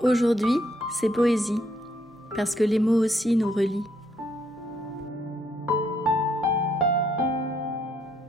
Aujourd'hui, c'est poésie, parce que les mots aussi nous relient.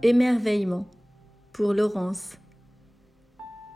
Émerveillement, pour Laurence.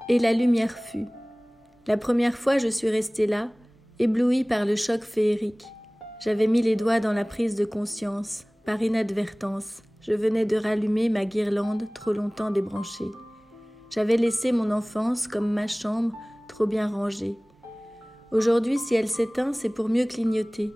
Et la lumière fut. La première fois, je suis restée là, éblouie par le choc féerique. J'avais mis les doigts dans la prise de conscience, par inadvertance. Je venais de rallumer ma guirlande trop longtemps débranchée. J'avais laissé mon enfance comme ma chambre trop bien rangée. Aujourd'hui, si elle s'éteint, c'est pour mieux clignoter.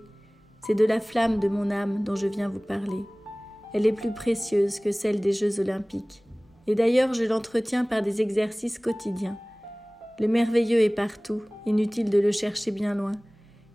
C'est de la flamme de mon âme dont je viens vous parler. Elle est plus précieuse que celle des Jeux olympiques. Et d'ailleurs, je l'entretiens par des exercices quotidiens. Le merveilleux est partout, inutile de le chercher bien loin.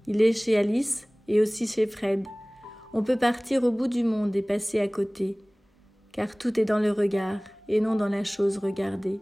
Il est chez Alice et aussi chez Fred. On peut partir au bout du monde et passer à côté, car tout est dans le regard et non dans la chose regardée.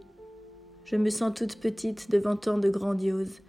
Je me sens toute petite devant tant de grandiose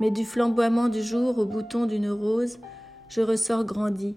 mais du flamboiement du jour au bouton d'une rose, je ressors grandi,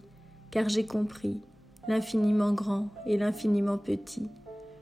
car j'ai compris l'infiniment grand et l'infiniment petit,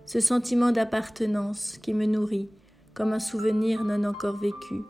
ce sentiment d'appartenance qui me nourrit comme un souvenir non encore vécu,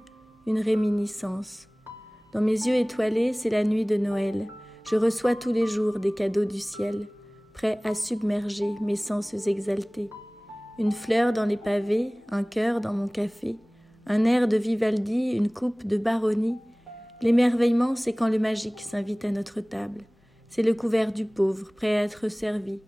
une réminiscence. Dans mes yeux étoilés, c'est la nuit de Noël. Je reçois tous les jours des cadeaux du ciel, prêts à submerger mes sens exaltés. Une fleur dans les pavés, un cœur dans mon café, un air de Vivaldi, une coupe de baronnie. L'émerveillement, c'est quand le magique s'invite à notre table. C'est le couvert du pauvre, prêt à être servi.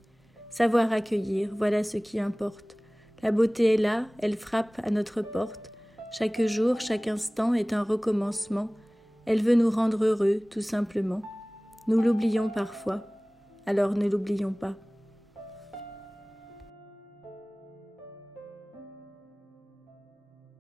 Savoir accueillir, voilà ce qui importe. La beauté est là, elle frappe à notre porte. Chaque jour, chaque instant est un recommencement. Elle veut nous rendre heureux, tout simplement. Nous l'oublions parfois. Alors ne l'oublions pas.